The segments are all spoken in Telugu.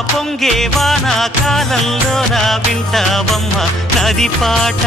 పొంగే వాన కాలంలో నా వింటావమ్మ. నది పాట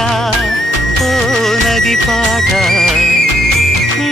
ఓ నది పాట.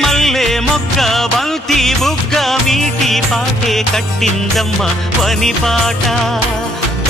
మల్లె మొక్క బంతి బుగ్గ మీటి పాటే కట్టిందమ్మ. వని పాట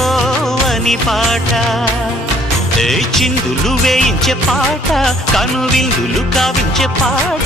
ఓ వని పాట. ఏ చిందులు వేయించే పాట కనువిందులు కావించే పాట.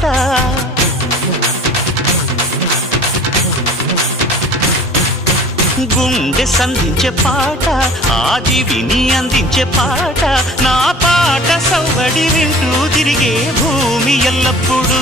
గుండె సంధించే పాట ఆది విని అందించే పాట. నా పాట సవ్వడి వింటూ తిరిగే భూమి ఎల్లప్పుడూ.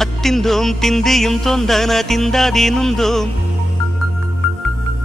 అత్తిందోం తిందియం తొందన తిందాదీనుందోం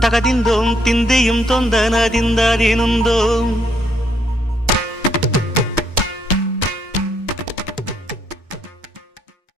తగదిందోం తిందియం తొందన తిందాదీనుందోం